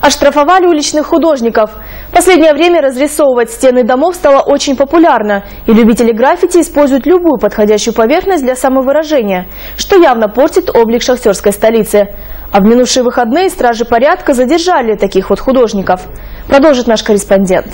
Оштрафовали уличных художников. В последнее время разрисовывать стены домов стало очень популярно, и любители граффити используют любую подходящую поверхность для самовыражения, что явно портит облик шахтерской столицы. А в минувшие выходные стражи порядка задержали таких вот художников. Продолжит наш корреспондент.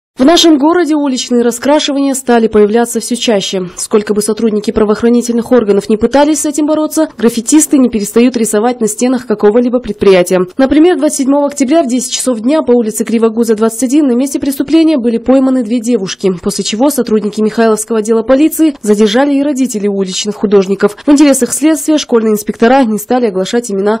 В нашем городе уличные раскрашивания стали появляться все чаще. Сколько бы сотрудники правоохранительных органов не пытались с этим бороться, граффитисты не перестают рисовать на стенах какого-либо предприятия. Например, 27 октября в 10 часов дня по улице Кривогуза, 21 на месте преступления были пойманы две девушки, после чего сотрудники Михайловского отдела полиции задержали и родителей уличных художников. В интересах следствия школьные инспектора не стали оглашать имена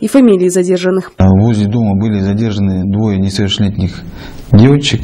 и фамилии задержанных. Возле дома были задержаны двое несовершеннолетних девочек.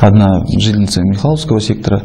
Одна жительница Михайловского сектора,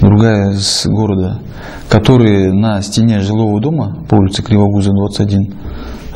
другая с города, которые на стене жилого дома по улице Кривогуза, 21,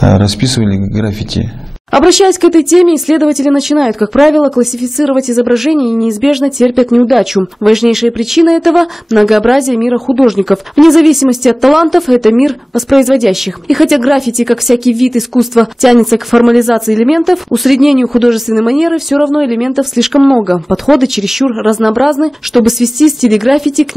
э, расписывали граффити Обращаясь к этой теме, исследователи начинают, как правило, классифицировать изображения и неизбежно терпят неудачу. Важнейшая причина этого – многообразие мира художников. Вне зависимости от талантов, это мир воспроизводящих. И хотя граффити, как всякий вид искусства, тянется к формализации элементов, усреднению художественной манеры все равно элементов слишком много. Подходы чересчур разнообразны, чтобы свести стили граффити к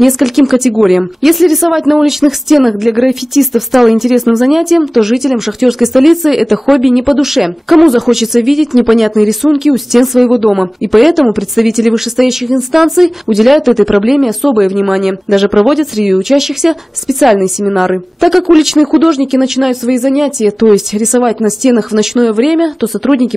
нескольким категориям. Если рисовать на уличных стенах для граффитистов стало интересным занятием, то жителям шахтерской столицы это хобби не по душе. Кому Кому захочется видеть непонятные рисунки у стен своего дома? И поэтому представители вышестоящих инстанций уделяют этой проблеме особое внимание. Даже проводят среди учащихся специальные семинары. Так как уличные художники начинают свои занятия, то есть рисовать на стенах в ночное время, то сотрудники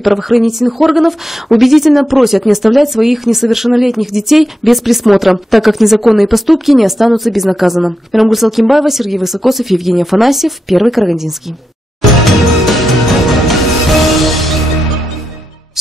правоохранительных органов убедительно просят не оставлять своих несовершеннолетних детей без присмотра, так как незаконные поступки не останутся безнаказанно. Рамгуль Сергей Высокосов, Евгений Афанасьев, Первый Карагандинский.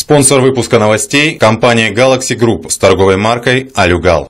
Спонсор выпуска новостей – компания Galaxy Group с торговой маркой «Алюгал».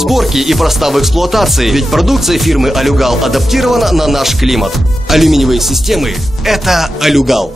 сборке и проста в эксплуатации, ведь продукция фирмы Алюгал адаптирована на наш климат. Алюминиевые системы – это Алюгал.